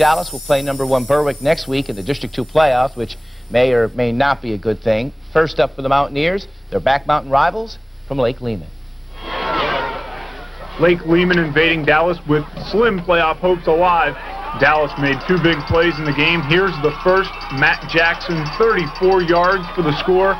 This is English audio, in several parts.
Dallas will play number one Berwick next week in the District 2 playoffs, which may or may not be a good thing. First up for the Mountaineers, their back mountain rivals from Lake Lehman. Lake Lehman invading Dallas with slim playoff hopes alive. Dallas made two big plays in the game. Here's the first. Matt Jackson, 34 yards for the score.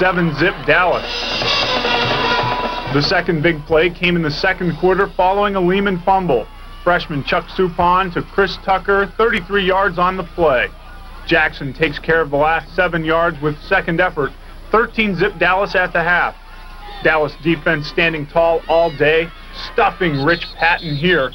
7-zip Dallas. The second big play came in the second quarter following a Lehman fumble. Freshman Chuck Suppon to Chris Tucker, 33 yards on the play. Jackson takes care of the last seven yards with second effort. 13-zip Dallas at the half. Dallas defense standing tall all day, stuffing Rich Patton here.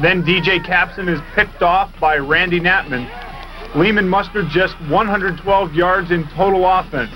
Then DJ Capson is picked off by Randy Knapman. Lehman mustered just 112 yards in total offense.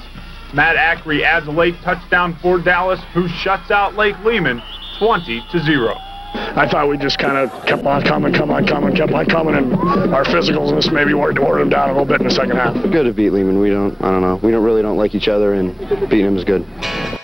Matt Ackery adds a late touchdown for Dallas, who shuts out Lake Lehman 20 to 0. I thought we just kind of kept on coming, come on, coming, kept on coming, and our physicals physicalness maybe wore, wore them down a little bit in the second half. Good to beat Lehman. We don't, I don't know, we don't really don't like each other, and beating them is good.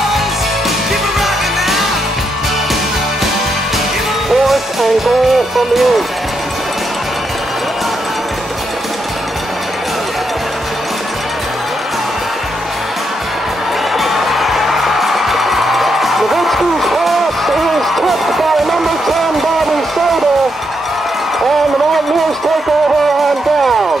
And the Mountaineers take over down.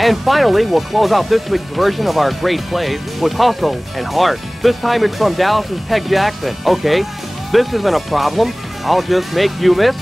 And finally, we'll close out this week's version of our great plays with hustle and heart. This time it's from Dallas's Ted Jackson. Okay, this isn't a problem. I'll just make you miss.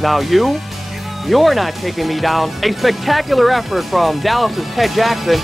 Now you, you're not taking me down. A spectacular effort from Dallas's Ted Jackson